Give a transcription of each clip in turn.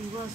Diwas.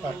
party.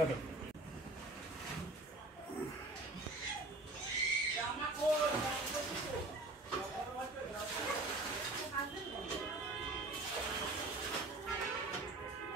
Okay.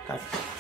Thank.